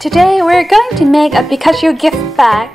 Today we're going to make a Pikachu gift bag.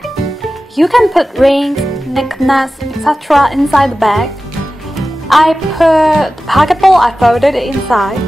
You can put rings, knickknacks, etc. inside the bag. I put the Pokeball, I folded it inside.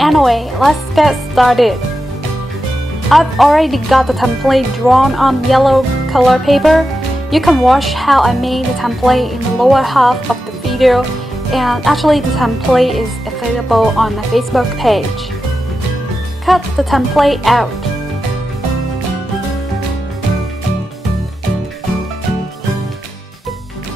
Anyway, let's get started. I've already got the template drawn on yellow color paper. You can watch how I made the template in the lower half of the video and actually the template is available on my Facebook page. Cut the template out.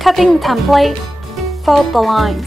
Cutting template, fold the lines.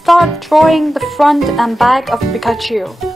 Start drawing the front and back of Pikachu.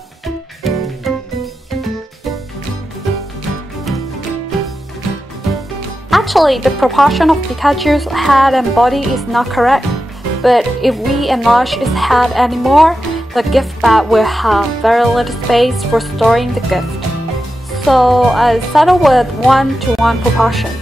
Actually, the proportion of Pikachu's head and body is not correct, but if we enlarge its head anymore, the gift bag will have very little space for storing the gift. So I settle with 1 to 1 proportion.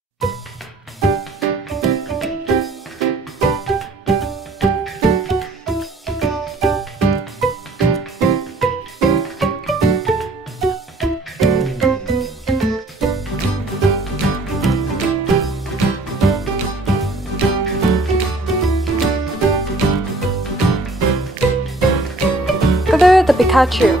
Pikachu.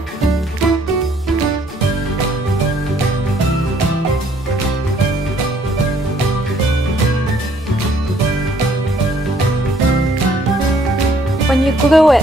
When you glue it,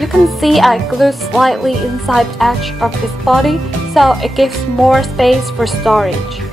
You can see I glued slightly inside edge of this body so it gives more space for storage.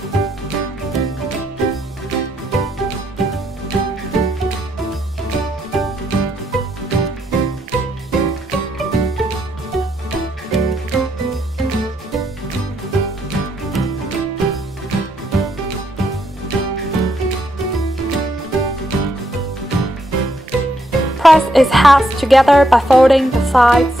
Press its halves together by folding the sides.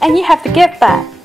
And you have to give that.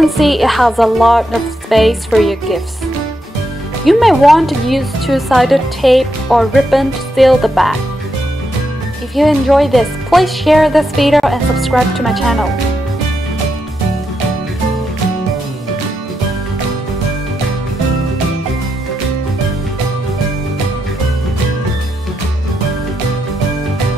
Can see it has a lot of space for your gifts. You may want to use two-sided tape or ribbon to seal the bag. If you enjoyed this, please share this video and subscribe to my channel.